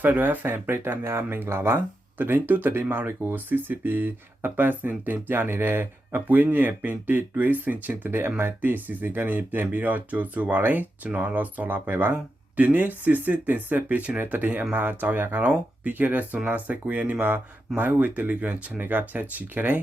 Federal Fan ပရိသတ်များမင်္ဂလာပါတရင်တုတရင်မာတွေကိုစစ်စစ်ပြီးအပတ်စဉ်တင်ပြနေတဲ့အပွေးညင်ပင်တိတွေးစင်ချင်းတဲ့အမှန်တိစီစီကနေပြန်ပြီးတော့ကြိုးဆိုပါရယ်ကျွန်တော်တော့စောလာပွဲပါဒီနေ့စစ်စစ်တင်ဆက်ပေးချင်တဲ့တရင်အမှားအကြောင်းအရာကတော့ပြီးခဲ့တဲ့ဇွန်လ19ရက်နေ့မှာ MyWay Telegram Channel ကဖြတ်ချီခဲ့တဲ့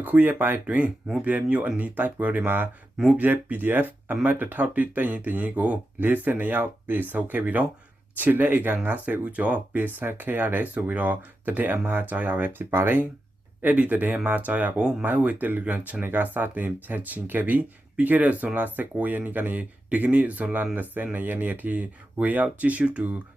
အခုရဲ့ပိုင်းတွင်မူပြဲမြို့အနီးတိုက်ပွဲတွေမှာမူပြဲ PDF အမတ်တထောက်တိတက်ရင်တရင်ကို42ယောက်ပြေဆုံးခဲ့ပြီးတော့ ခြေလက်အိတ်က90ဦးကျော်ပေးဆက်ခဲ့ရတယ်ဆိုပြီးတော့တည်အမှားကြောက်ရပဲဖြစ်ပါတယ်။အဲ့ဒီတည်အမှားကြောက်ရကို MyWay Telegram Channel ကစတင်ဖြန့်ချင်ခဲ့ပြီးပြီးခဲ့တဲ့ဇွန်လ19ရက်နေ့ကနေဒီကနေ့ဇွန်လ22ရက်နေ့အထိဝေရောက်ကြည့်ရှုသူ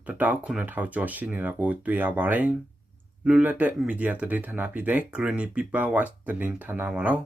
19000ကျော်ရှိနေတာကိုတွေ့ရပါတယ်။လူလက်တဲ့မီဒီယာတည်ဌာနဖြစ်တဲ့ Granny People Watch တည်ဌာနမှာတော့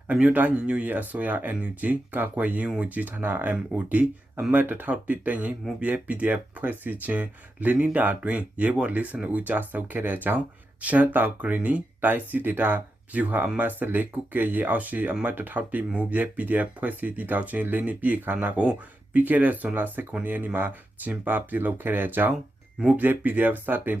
အမျိုးသားညီညွတ်ရေးအစိုးရ NUG ကာကွယ်ရေးဝန်ကြီးဌာန MOD အမတ်တထောက်တိတက်ရင်မူပြဲ PDF ဖွဲ့စည်းခြင်းလင်းနီတာအတွင်းရဲဘော်42ဦးကြာဆုပ်ခဲ့တဲ့အကြောင်းရှမ်းတောက်ဂရီနီတိုင်းစီဒေတာဗျူဟာအမတ်14ကုကဲရေးအောက်ရှိအမတ်တထောက်တိမူပြဲ PDF ဖွဲ့စည်းတည်တောက်ခြင်းလင်းနီပြည်ခါနာကိုပြီးခဲ့တဲ့ဇွန်လ19ရက်နေ့မှာကျင်းပပြုလုပ်ခဲ့တဲ့အကြောင်း မူပြဲ PDF စတင်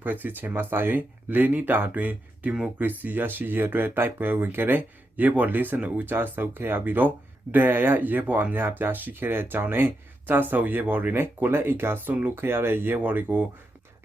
ဖွဲ့စည်းခြင်းမှာစာရင်လေးနီတာအတွင်းဒီမိုကရေစီရရှိရေးအတွက်တိုက်ပွဲဝင်ခဲ့တဲ့ရဲဘော်42ဦးကြာဆုပ်ခဲ့ရပြီးတော့ဒရရရဲဘော်အများပြားရှိခဲ့တဲ့အကြောင်းနဲ့ကြာဆုပ်ရဲဘော်တွေနဲ့ကိုလက်အိတ်ကဆွန့်လွတ်ခဲ့ရတဲ့ရဲဘော်တွေကို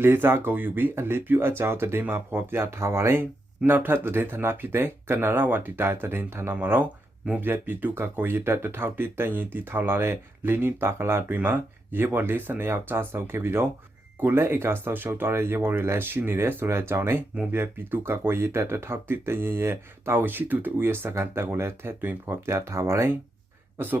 လေးစားဂုဏ်ယူပြီးအလေးပြုအပ်ကြောင်းသတင်းမှာဖော်ပြထားပါတယ်။နောက်ထပ်သတင်းဌာနဖြစ်တဲ့ကနရဝတီတိုင်းသတင်းဌာနမှာတော့မူပြပြည်သူ့ကကိုရတက်တထောက်တိတက်ရင်တီထောက်လာတဲ့လင်းနီတာကလာတွင်မှာရဲဘော်42ယောက်ကြာဆုပ်ခဲ့ပြီးတော့ ကိုလက်အိတ်ကဆောက်ရှုပ်သွားတဲ့ရဲဘော်တွေလည်းရှိနေတယ်ဆိုတဲ့အကြောင်းနဲ့မွန်ပြပြည်သူ့ကကွယ်ရေးတပ်တထောက်တစ်တရင်ရဲ့တာဝန်ရှိသူတဦးရဲ့စကန်တက်ကိုလည်းထည့်သွင်းဖော်ပြထားပါတယ်။အဆို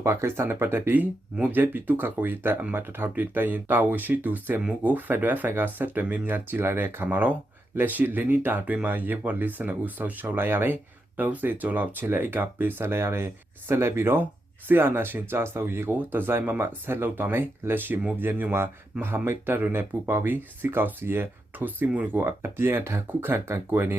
ပါကိစ္စနဲ့ပတ်သက်ပြီးမွန်ပြပြည်သူ့ကကွယ်ရေးတပ်အမတ်တထောက်တစ်တရင်တာဝန်ရှိသူစစ်မှုကို Federal Fan ကဆက်သွယ်မင်းများကြည့်လိုက်တဲ့အခါမှာတော့လက်ရှိလင်းနီတာအတွင်းမှာရဲဘော်42ဦးဆောက်ရှုပ်လိုက်ရတယ်။တောက်စေကျော်လောက်ချစ်လက်အိတ်ကပေးဆက်လိုက်ရတဲ့ဆက်လက်ပြီးတော့ ဆီယာနာရှင်ကြာဆောက်ရေးကိုဒီဇိုင်းမမဆက်လုပ်သွားမယ်လက်ရှိမိုးပြဲမြို့မှာမဟာမိတ်တပ်တွေနဲ့ပူးပေါင်းပြီးစစ်ကောက်စီရဲ့ထိုးစစ်မှုတွေကိုအပြင်းအထန်ခုခံကန်ကွယ်နေ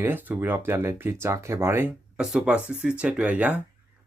တယ်ဆိုပြီးတော့ပြလက်ပြေကြားခဲ့ပါတယ်အဆိုပါစစ်စစ်ချက်တွေအရ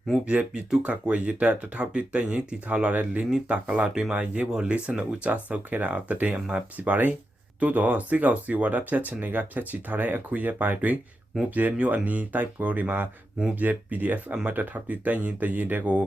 မူပြဲပြည်သူ့ခကွယ်ရတဲ့တထောက်တိတက်ရင်တီထားလာတဲ့လင်းနီတာကလာတွင်မှာရဲဘော်42ဦးကြာဆုပ်ခဲ့တာအတဲ့တဲ့အမှဖြစ်ပါတယ်သို့တော့စစ်ကောက်စီဝါဒဖြတ်ချင်တွေကဖြတ်ချီထားတဲ့အခုရက်ပိုင်းတွင် မူပြဲမြို့အနီးတိုက်ပွဲတွေမှာမူပြဲ PDF အမတ်တထောက်တိတက်ရင်တရင်တဲ့ကို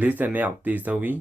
40ယောက်တည်ဆုံပြီး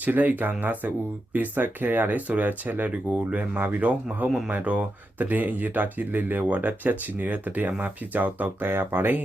ခြေလက်က90ဦးပေးဆက်ခဲ့ရတယ်ဆိုတဲ့ချက်လက်တွေကိုလွယ်မာပြီးတော့မဟုတ်မမှန်တော့တည်င်းအရေးတာဖြစ်လေလေဝါဒဖြတ်ချင်နေတဲ့တည်င်းအမှဖြစ်ကြောင်းတောက်တရပါတယ်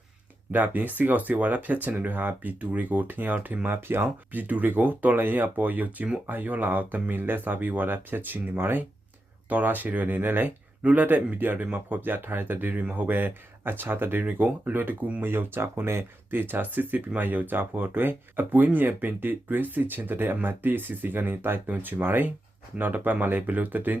။ဒါပြင်စီကောက်စီဝါဒဖြတ်ချင်တဲ့တွေဟာပြည်သူတွေကိုထင်အောင်ထင်မှားဖြစ်အောင်ပြည်သူတွေကိုတော်လှန်ရေးအပေါ်ယုံကြည်မှုအယောလာအောင်တမင်လက်စားပြီးဝါဒဖြတ်ချင်နေပါတယ်။တော်ရရှိတွေအနေနဲ့လည်း လူလက်တဲ့မီဒီယာတွေမှာဖော်ပြထားတဲ့သတင်းတွေမဟုတ်ပဲအခြားသတင်းတွေကိုအလွယ်တကူမယုံကြဖို့နဲ့တေချာစစ်စစ်ပြီးမှယုံကြဖို့အတွက်အပွေးမြင်ပင်တိတွင်းစစ်ချင်းတဲ့အမတ်တိစီစီကနေတိုက်တွန်းချင်ပါတယ်။နောက်တစ်ပတ်မှာလည်းဘယ်လိုသတင်း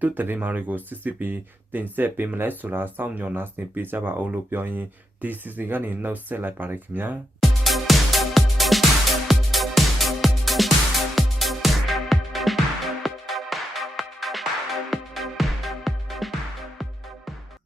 တူသတင်းမာတွေကိုစစ်စစ်ပြီးတင်ဆက်ပေးမလဲဆိုတာစောင့်မျှော်နှားဆင်ပေးကြပါအောင်လို့ပြောရင်ဒီစီစီကနေနှုတ်ဆက်လိုက်ပါတယ်ခင်ဗျာ။